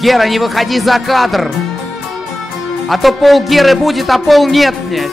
Гера, не выходи за кадр. А то пол Геры будет, а пол нет, блядь.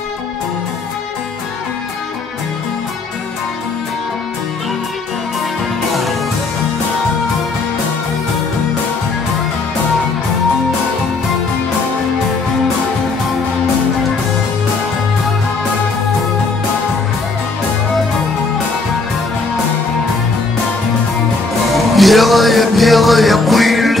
Белая, белая пыль.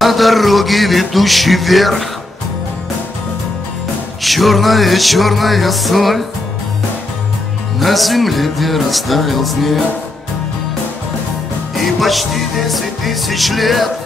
На дороге, ведущей вверх. Черная, черная соль. На земле, где растаял снег. И почти десять тысяч лет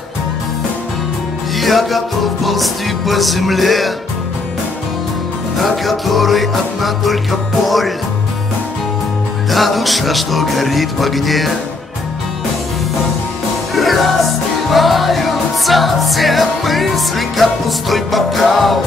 Я готов ползти по земле На которой одна только боль. Да душа, что горит в огне Разбиваются все мысли, как пустой бокал.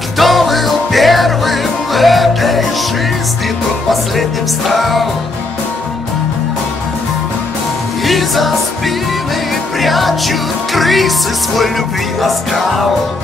Кто был первым в этой жизни, тот последним стал. И за спины прячут крысы свой любви оскал.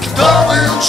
Кто был в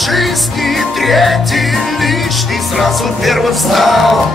первым стал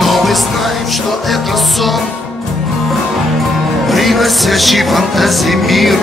Но мы знаем, что это сон. Приносящий фантазии мир.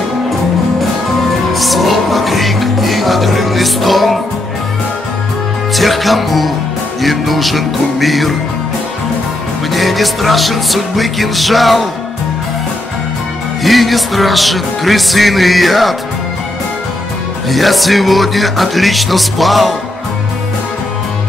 Словно крик надрывный стон. Тех, кому не нужен кумир. Мне не страшен судьбы кинжал. И не страшен крысиный яд. Я сегодня отлично спал.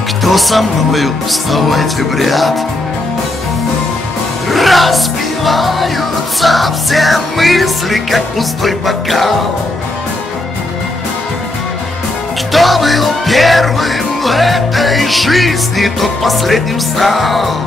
Кто со мною, вставайте в ряд. Разбиваются все мысли, как пустой бокал Кто был первым в этой жизни, тот последним стал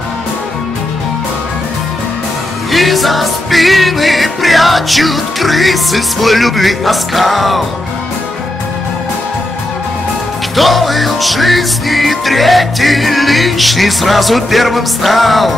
И за спины прячут крысы свой любви оскал кто был в жизни третий лишний, сразу первым стал.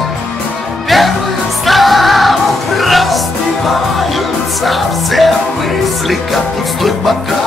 Первым стал, разбиваются все мысли, как пустой бокал.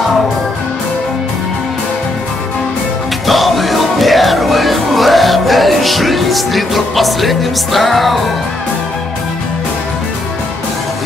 Жизни, тот последним стал.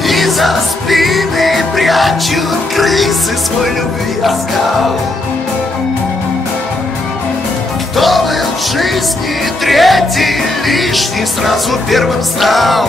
И за спины прячут крысы свой любви оскал. Кто был в жизни третий лишний, сразу первым стал.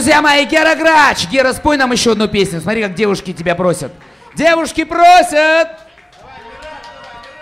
Друзья мои, Гера Грач! Гера, спой нам еще одну песню. Смотри, как девушки тебя просят. Девушки просят!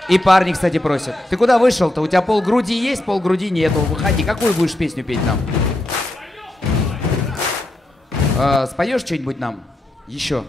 И парни, кстати, просят. Ты куда вышел-то? У тебя пол груди есть, пол груди нету. Выходи, какую будешь песню петь нам? А, споешь что-нибудь нам? Еще.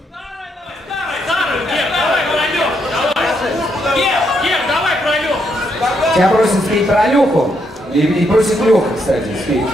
Тебя просят спеть про Люху. И, и просит Леха, кстати, спеть.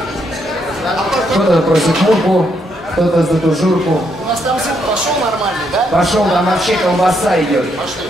Кто-то просит Мурку, кто-то за ту Журку. У нас там сын пошел нормальный, да? Пошел, там вообще колбаса идет. Пошли.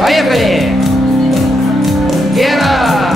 Поехали! Гера!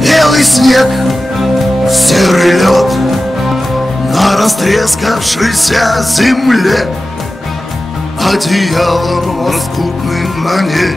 Белый снег, серый лед растрескавшейся земле. Одеялом раскутным на ней.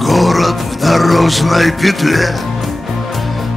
Город в дорожной петле.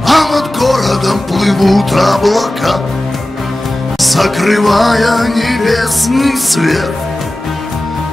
А над городом плывут облака Закрывая небесный свет.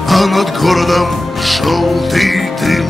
А над городом желтый дым.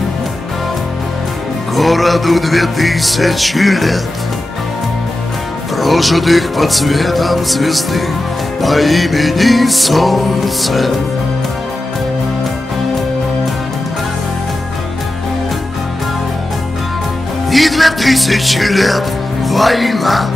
Городу две тысячи лет. Прожитых под светом звезды по имени Солнце. И две тысячи лет война,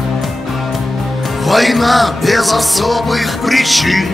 война без особых причин,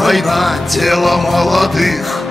война тела молодых,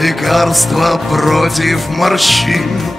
лекарство против морщин.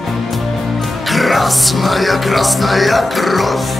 Красная, красная кровь.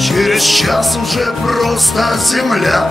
Через час уже просто земля.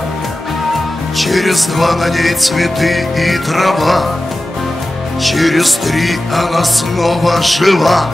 Через два на ней цветы и трава. Через три она снова жива.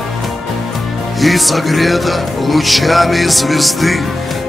И согрета лучами звезды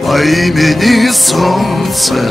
По имени Солнце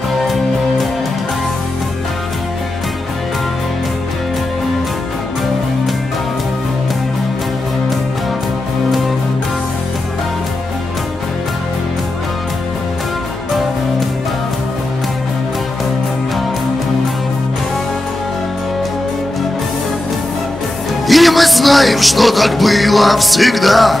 знаем, что так было всегда.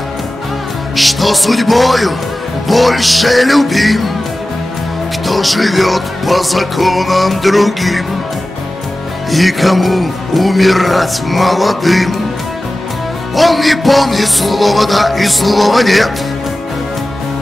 Что судьбою больше любим. Кто живет по законам другим. И кому умирать молодым. Он не помнит слова «да» и слова «нет»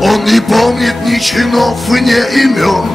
Он не помнит ни чинов, ни имен.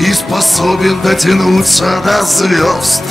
И способен дотянуться до звезд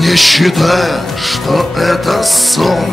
не считая, что это сон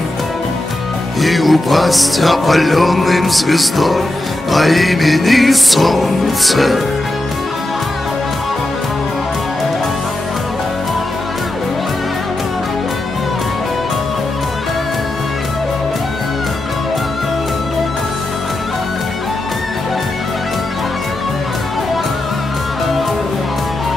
И упасть опаленным звездой по имени Солнце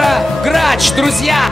Гера Грач, друзья!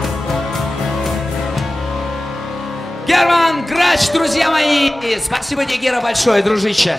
Герман Грач, друзья мои! Спасибо тебе, Гера, большое, дружище.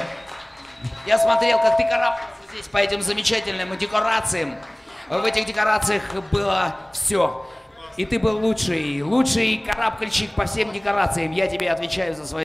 Я смотрел, как ты карабкался здесь по этим замечательным декорациям. В этих декорациях было все. И ты был лучший, лучший карабкальщик по всем декорациям. Я тебе отвечаю за свои...